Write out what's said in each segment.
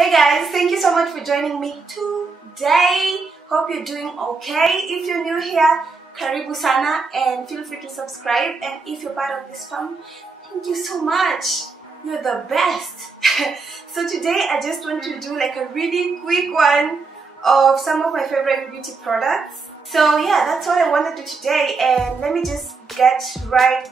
Hey guys, thank you so much for joining me today. Hope you're doing okay. If you're new here, karibu sana and feel free to subscribe. And if you're part of this fam, thank you so much. You're the best. so today I just want to do like a really quick one of some of my favorite beauty products. So yeah, that's what I want to do today and let me just get right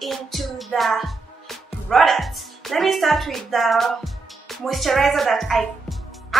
into the products. Let me start with the moisturizer that I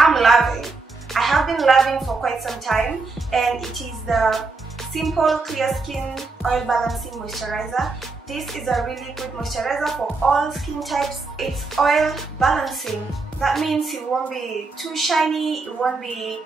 am loving. I have been loving for quite some time and it is the Simple Clear Skin Oil Balancing Moisturizer. This is a really good moisturizer for all skin types. It's oil balancing. That means it won't be too shiny, it won't be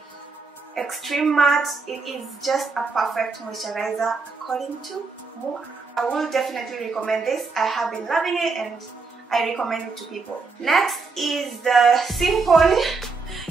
extreme matte. It is just a perfect moisturizer according to Moa. I will definitely recommend this. I have been loving it and I recommend it to people. Next is the Simple.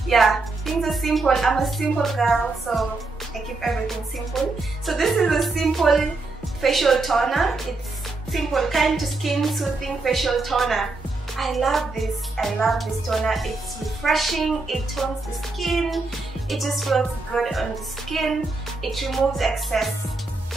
Yeah, things are simple. I'm a simple girl, so I keep everything simple. So this is a simple facial toner. It's simple, kind to skin soothing facial toner. I love this. I love this toner. It's refreshing. It tones the skin. It just feels good on the skin. It removes excess.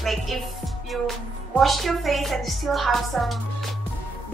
Like if you washed your face and you still have some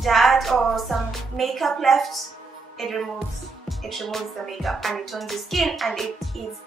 dirt or some makeup left, it removes it removes the makeup and it tones the skin and it is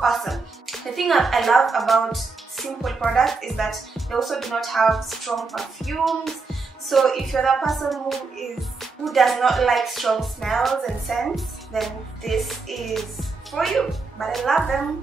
awesome. The thing I love about simple products is that they also do not have strong perfumes. So if you're that person who is who does not like strong smells and scents, then this is for you. But I love them.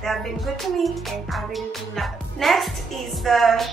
They have been good to me and I really do love them. Next is the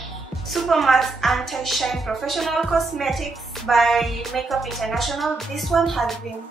Super Matte Anti-Shine Professional Cosmetics by Makeup International. This one has been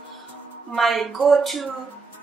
my go-to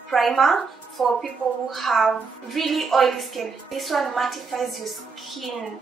primer for people who have really oily skin. This one mattifies your skin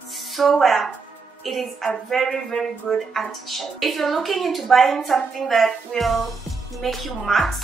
so well. It is a very very good anti-shine. If you're looking into buying something that will make you matte,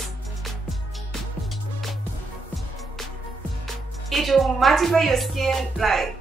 it will mattify your skin like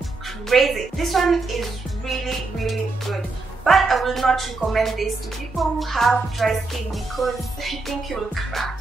crazy. This one is really really good but I will not recommend this to people who have dry skin because I think you'll crack.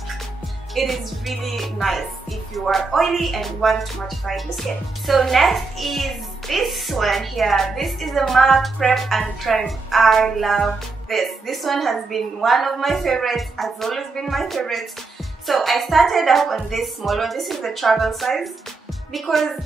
It is really nice if you are oily and want to mattify your skin. So next is this one here. This is a MAC Prep and Prime. I love this. This one has been one of my favorites, has always been my favorite. So I started off on this small one. This is the travel size because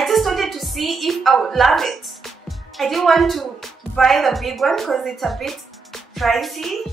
I just wanted to see if I would love it. I didn't want to buy the big one because it's a bit pricey.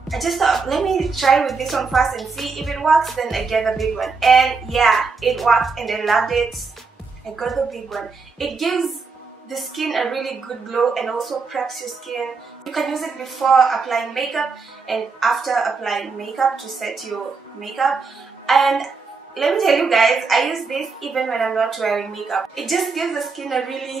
I just thought, let me try with this one first and see if it works, then I get the big one. And yeah, it worked and I loved it. I got the big one. It gives the skin a really good glow and also preps your skin. You can use it before applying makeup and after applying makeup to set your makeup. And let me tell you guys, I use this even when I'm not wearing makeup. It just gives the skin a really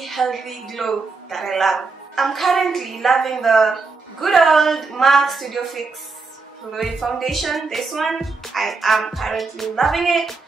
healthy glow that I love. I'm currently loving the good old MAC Studio Fix Fluid Foundation. This one, I am currently loving it.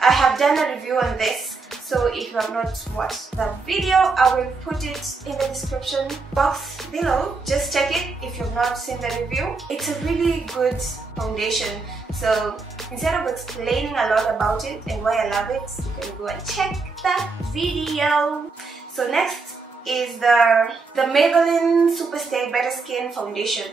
I have done a review on this, so if you have not watched that video, I will put it in the description box below. Just check it if you've not seen the review. It's a really good foundation. So instead of explaining a lot about it and why I love it, you can go and check that video. So next is the, the Maybelline Superstay Better Skin Foundation.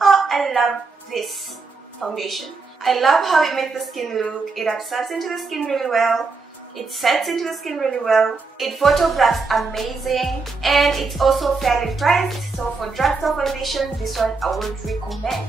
Oh, I love this foundation. I love how it makes the skin look. It absorbs into the skin really well. It sets into the skin really well. It photographs amazing. And it's also fairly priced. So for drugstore foundation, this one I would recommend.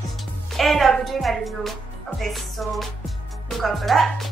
And I'll be doing a review of this. So look out for that.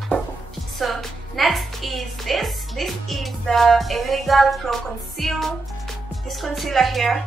So next is this. This is the LA Girl Pro Conceal. This concealer here,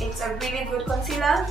it's a really good concealer.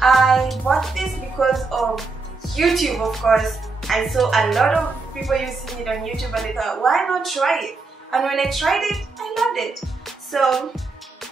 I bought this because of YouTube, of course. I saw a lot of people using it on YouTube and I thought, why not try it? And when I tried it, I loved it. So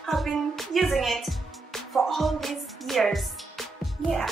I've been using it for all these years. Yeah,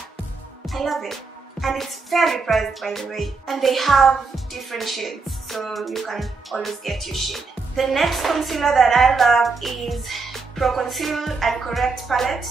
I love it. And it's fairly priced by the way. And they have different shades, so you can always get your shade. The next concealer that I love is Pro Conceal and Correct palette.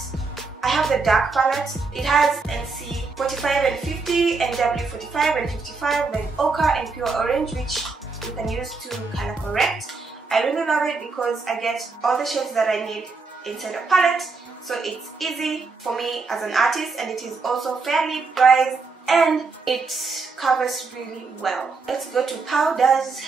I have the dark palette. It has NC 45 and 50 and W45 and 55 then ochre and pure orange which you can use to color correct. I really love it because I get all the shades that I need inside a palette so it's easy for me as an artist and it is also fairly priced and it covers really well. Let's go to powders.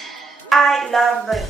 I love the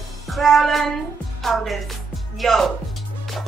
powders. Yo,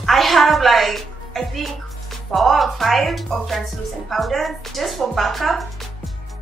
I have like, I think four or five of translucent powders just for backup.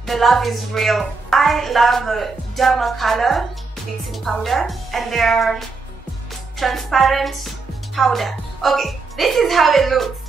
The love is real. I love the Dermacolor fixing powder and they're transparent powder. Okay, this is how it looks.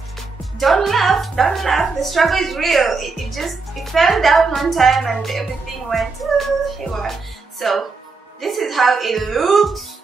Don't laugh, don't laugh. The struggle is real. It, it just, it fell down one time and everything went ah, haywire. So, this is how it looks.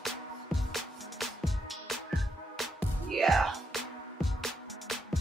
Yeah.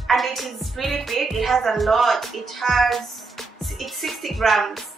And it is really big. It has a lot. It has, it's 60 grams.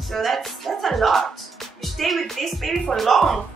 So that's, that's a lot. You stay with this baby for long.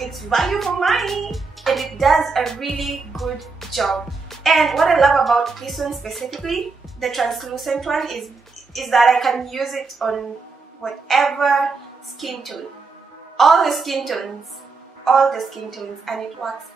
It's value for money. And it does a really good job. And what I love about this one specifically, the translucent one, is, is that I can use it on whatever skin tone. All the skin tones. All the skin tones. And it works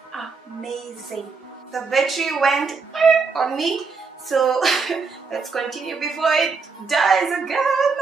amazing. The battery went on me. So let's continue before it dies again.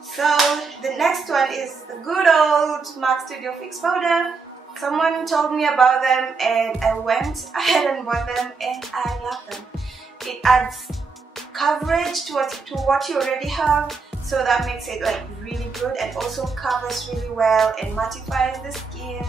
So the next one is the good old MAC Studio Fix powder. Someone told me about them and I went ahead and bought them and I love them. It adds coverage to what, to what you already have so that makes it like really good and also covers really well and mattifies the skin.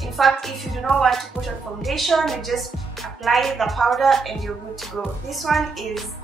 In fact, if you do not want to put on foundation, you just apply the powder and you're good to go. This one is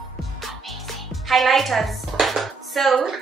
amazing. Highlighters. So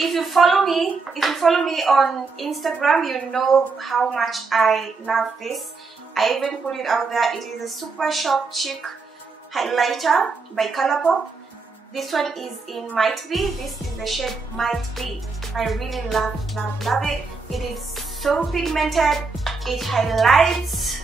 if you follow me, if you follow me on Instagram, you know how much I love this. I even put it out there. It is a Super Shock cheek highlighter by Colourpop. This one is in Might Be. This is the shade Might Be. I really love, love, love it. It is so pigmented. It highlights.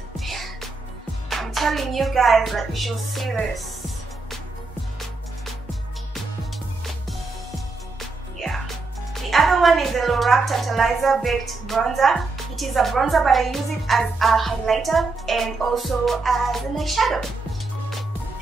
I'm telling you guys that you should see this. One is the Lorac Tantalizer Baked Bronzer. It is a bronzer but I use it as a highlighter and also as an eyeshadow.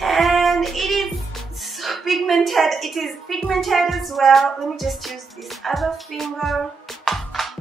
And it is so pigmented. It is pigmented as well. Let me just use this other finger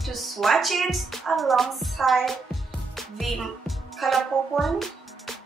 to swatch it alongside the Colourpop one.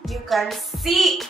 You can see.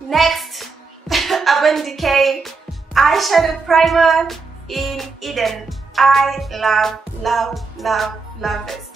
Next, Urban Decay eyeshadow primer in Eden. I love, love, love, love this.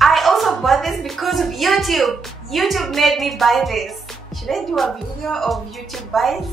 I also bought this because of YouTube. YouTube made me buy this. Should I do a video of YouTube buys?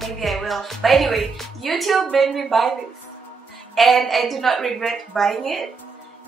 Maybe I will. But anyway, YouTube made me buy this. And I do not regret buying it.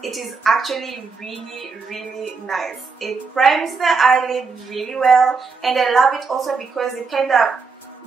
It is actually really, really nice. It primes the eyelid really well. And I love it also because it kind of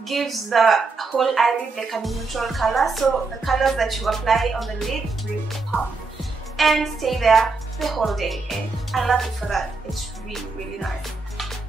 gives the whole eyelid like a neutral color. So the colors that you apply on the lid will pop and stay there the whole day. And I love it for that. It's really really nice.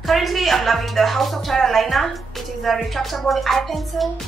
Currently I'm loving the House of Tara liner. It is a retractable eye pencil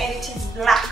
and it is black.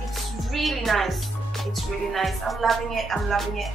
It's really nice. It's really nice. I'm loving it. I'm loving it.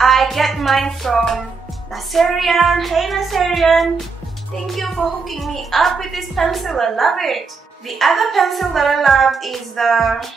I get mine from Naserian. Hey Naserian Thank you for hooking me up with this pencil. I love it. The other pencil that I love is the,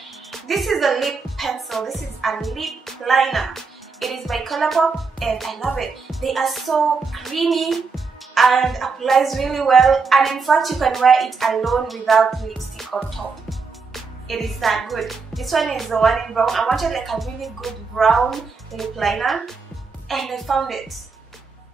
this is a lip pencil. This is a lip liner. It is by Colourpop and I love it. They are so creamy and applies really well and in fact you can wear it alone without lipstick on top. It is that good. This one is the one in brown. I wanted like a really good brown lip liner and I found it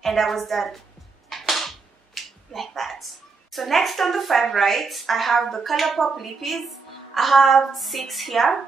and I was done like that. So next on the favorites, I have the Colourpop Lippies. I have six here.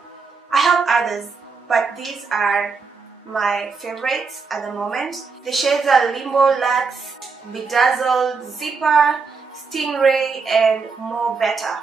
I have others, but these are my favorites at the moment. The shades are Limbo Lax, Bedazzled, Zipper, Stingraye, and More Better.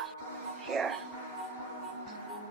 Here.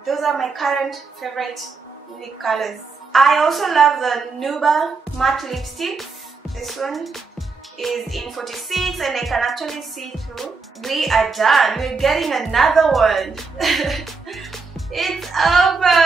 Those are my current favorite lip colors. I also love the Nouba matte lipsticks. This one is in 46 and I can actually see through we are done. We're getting another one. it's over.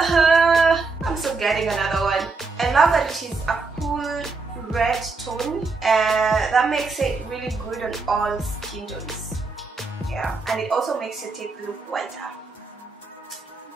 Uh, I'm still getting another one. I love that it is a cool red tone. Uh, that makes it really good on all skin tones. Yeah, and it also makes your teeth look whiter.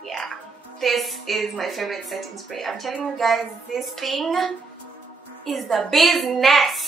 Yeah, this is my favorite setting spray. I'm telling you guys, this thing is the business.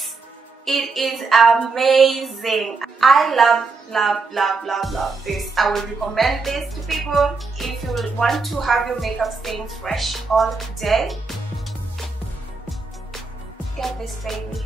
It is amazing. I love, love, love, love, love this. I would recommend this to people if you want to have your makeup staying fresh all day. Get this baby.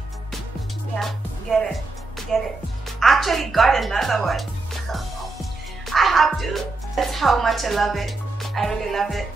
Yeah, get it, get it. Actually got another one. I have to. That's how much I love it. I really love it.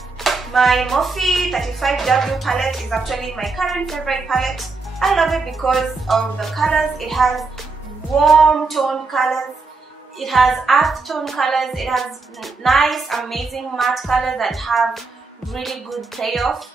My Morphe 35W palette is actually my current favorite palette. I love it because of the colors. It has warm tone colors. It has earth tone colors. It has nice, amazing matte colors that have really good payoff.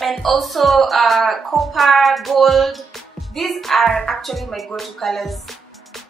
And also uh, copper, gold. These are actually my go-to colors.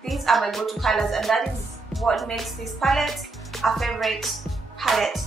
These are my go-to colors and that is what makes this palette a favorite palette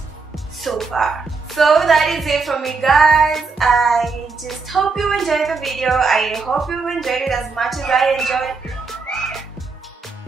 so far. So that is it for me guys. I just hope you enjoyed the video. I hope you enjoyed it as much as I enjoyed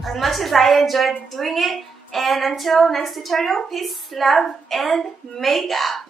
as much as I enjoyed doing it. And until next tutorial, peace, love, and makeup.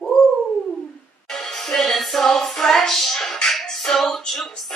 Woo! Feeling so fresh, so juicy.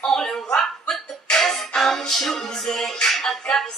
Only rock with the best. I'm choosing. I got the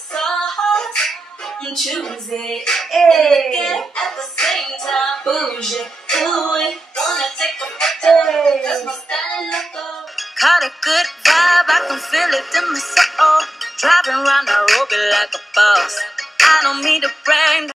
sauce. I'm choosing. Hey. At the same time, bougie. Ooh, wanna take a photo. That's my style. Caught a good vibe, I can feel it in my soul. Driving around Nairobi like a boss. I don't mean to brag.